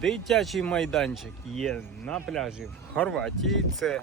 Дитячий майданчик є на пляжі в Хорватії. Це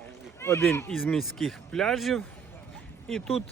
один із міських пляжів. І тут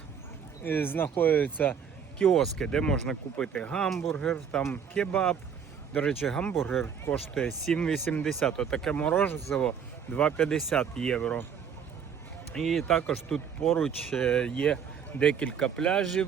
е, знаходяться кіоски, де можна купити гамбургер, там кебаб. До речі, гамбургер коштує 7,80, отаке морозиво 2,50 євро. І також тут поруч е, є декілька пляжів.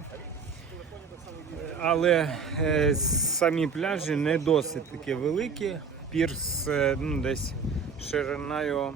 Але е, самі пляжі не досить такі великі. Пірс е, ну, десь шириною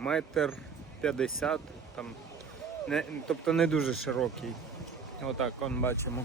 метр п'ятдесят, там, не, тобто не дуже широкий. Отак он бачимо.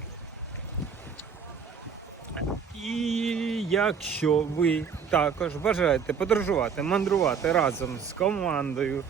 І якщо ви також бажаєте подорожувати, мандрувати разом з командою,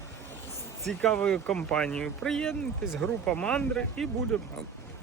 з цікавою компанією, приєднуйтесь, група мандри і будемо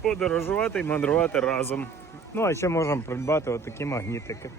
подорожувати і мандрувати разом. Ну а ще можемо придбати отакі магнітики.